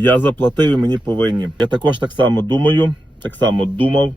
Я заплатив і мені повинні. Я також так само думаю, так само думав,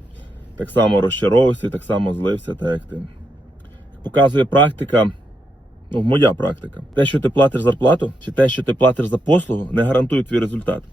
так само розчаровувався і так само злився, так як ти. Показує практика, ну, моя практика. Те, що ти платиш зарплату, чи те, що ти платиш за послугу, не гарантує твій результат,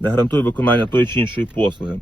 не гарантує виконання тої чи іншої послуги.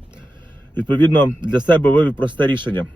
Відповідно, для себе вивів просте рішення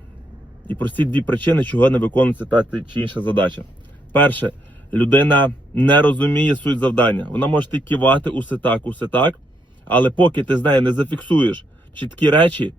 і прості дві причини, чого не виконується та чи інша задача. Перше, людина не розуміє суть завдання. Вона може ти кивати усе так, усе так, але поки ти з нею не зафіксуєш чіткі речі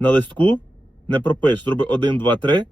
на листку, не пропишеш, зроби 1, 2, 3,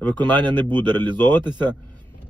виконання не буде реалізовуватися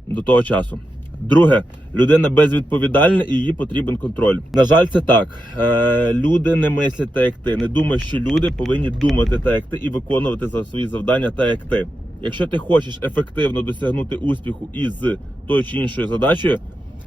до того часу. Друге, людина безвідповідальна і їй потрібен контроль. На жаль, це так. Е, люди не мислять так, як ти. Не думають, що люди повинні думати так, як ти, і виконувати свої завдання так, як ти. Якщо ти хочеш ефективно досягнути успіху із тою чи іншою задачею,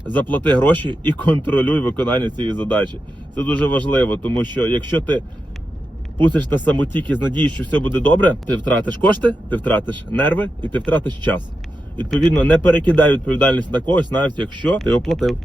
заплати гроші і контролюй виконання цієї задачі. Це дуже важливо, тому що якщо ти пустиш на самотік з надією, що все буде добре, ти втратиш кошти, ти втратиш нерви і ти втратиш час. Відповідно, не перекидай відповідальність на когось, навіть якщо ти оплатив.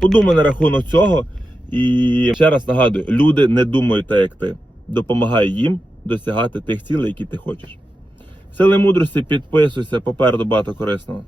Подумай на рахунок цього. І ще раз нагадую: люди не думають так, як ти. Допомагай їм досягати тих цілей, які ти хочеш. Сили мудрості, підписуйся, попереду багато корисного.